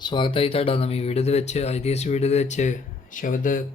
ਸਵਾਗਤ ਹੈ ਜੀ ਤੁਹਾਡਾ ਨਵੀਂ ਵੀਡੀਓ ਦੇ ਵਿੱਚ। ਅੱਜ ਦੀ ਇਸ ਵੀਡੀਓ ਦੇ ਵਿੱਚ ਸ਼ਬਦ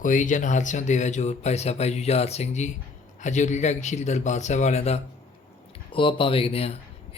ਕੋਈ ਜਨ ਹਾਦਸਿਆਂ ਦੇਵੇ ਜੋਰ, ਭਾਈ ਸਾਹਿਬ, ਭਾਈ ਜੁਝਾਰ ਸਿੰਘ ਜੀ। ਹਜੂਰੀ ਢਾਕ ਸ਼੍ਰੀ ਦਰਬਾਰ ਸਾਹਿਬ ਵਾਲਿਆਂ ਦਾ। ਉਹ ਆਪਾਂ ਵੇਖਦੇ ਹਾਂ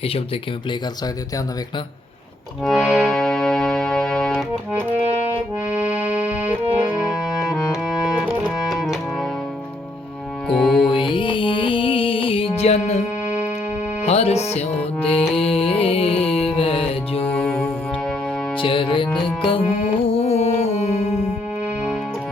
ਇਹ ਸ਼ਬਦ ਕਿਵੇਂ ਪਲੇ ਕਰ ਸਕਦੇ ਹੋ। ਧਿਆਨ ਨਾਲ ਵੇਖਣਾ। ਕੋਈ ਜਨ ਹਰ ਸਿਉ ਦੇਵੈ ਚਰਨ ਕਹੂੰ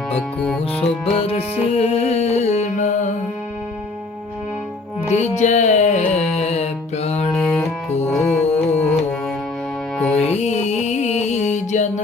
ਬਕੂ ਸੋ ਬਰਸਨਾ ਦਿਜੈ ਪ੍ਰਾਣ ਕੋ ਕੋਈ ਜਨ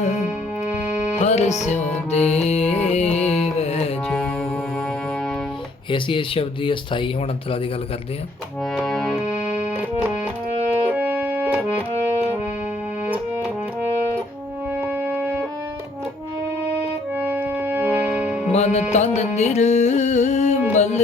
ਹਰ ਸਿਉ ਦੇਵੈ ਜੋ ਅਸੀਂ ਇਸ ਸ਼ਬਦ ਦੀ ਅਸਥਾਈ ਹੁਣ ਅੰਤਰਾ ਦੀ ਗੱਲ ਕਰਦੇ ਹਾਂ ਮਨ ਤਨ ਨਿਰਮਲ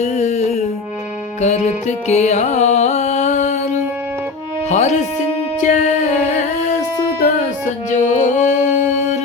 ਕਰਤ ਕੇ ਆਰ। ਹਰ ਸਿੰਚੈ ਸੁਦਾ ਸੰਜੋਰ।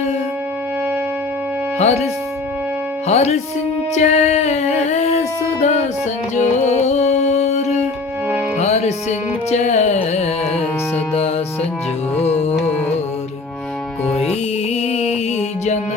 ਹਰ ਹਰ ਸਿੰਚੈ ਸੁਦਾ ਸੰਜੋਰ। ਹਰ ਸਿੰਚੈ ਸਦਾ ਸੰਜੋਰ। ਕੋਈ ਜਨ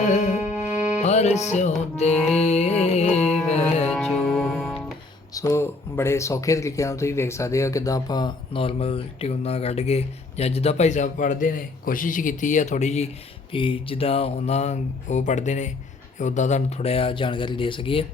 ਹਰ ਸਿਉ ਦੇਵੈ ਜੋ। ਸੋ ਬੜੇ ਸੌਖੇ ਤਰੀਕੇ ਨਾਲ ਤੁਸੀਂ ਵੇਖ ਸਕਦੇ ਹੋ ਕਿਦਾਂ ਆਪਾਂ ਨਾਰਮਲ ਟਿਊਨਾਂ ਕੱਢ ਕੇ ਜਾਂ ਜਿੱਦਾਂ ਭਾਈ ਸਾਹਿਬ ਪੜ੍ਹਦੇ ਨੇ, ਕੋਸ਼ਿਸ਼ ਕੀਤੀ ਆ ਥੋੜੀ ਜੀ ਵੀ ਜਿੱਦਾਂ ਉਹਨਾਂ ਉਹ ਪੜ੍ਹਦੇ ਨੇ ਉੱਦਾਂ ਤੁਹਾਨੂੰ ਥੋੜ੍ਹਾ ਜਿਹਾ ਜਾਣਕਾਰੀ ਦੇ ਸਕੀਏ।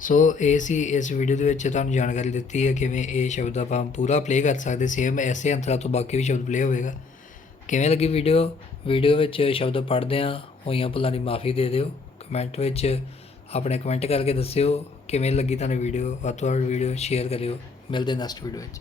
ਸੋ ਇਹ ਸੀ ਇਸ ਵੀਡੀਓ ਦੇ ਵਿੱਚ ਤੁਹਾਨੂੰ ਜਾਣਕਾਰੀ ਦਿੱਤੀ ਹੈ ਕਿਵੇਂ ਇਹ ਸ਼ਬਦ ਆਪਾਂ ਪੂਰਾ ਪਲੇ ਕਰ ਸਕਦੇ ਸੇਮ ਐਸੇ ਅੰਤਰਾ ਤੋਂ ਬਾਕੀ ਵੀ ਸ਼ਬਦ ਪਲੇ ਹੋਵੇਗਾ। ਕਿਵੇਂ ਲੱਗੀ ਵੀਡੀਓ ਵੀਡੀਓ ਵਿੱਚ ਸ਼ਬਦ ਪੜ੍ਹਦੇ ਆ ਹੋਈਆਂ ਭੁੱਲਾਂ ਦੀ ਮਾਫੀ ਦੇ ਦਿਓ। ਕਮੈਂਟ ਵਿੱਚ ਆਪਣੇ ਕਮੈਂਟ ਕਰਕੇ ਦੱਸਿਓ ਕਿਵੇਂ ਲੱਗੀ ਤੁਹਾਨੂੰ ਵੀਡੀਓ ਵੱਧ ਤੋਂ ਵੱਧ ਵੀਡੀਓ ਸ਼ੇਅਰ ਕਰਿਓ। ਮਿਲਦੇ ਨੈਕਸਟ ਵੀਡੀਓ ਵਿੱਚ।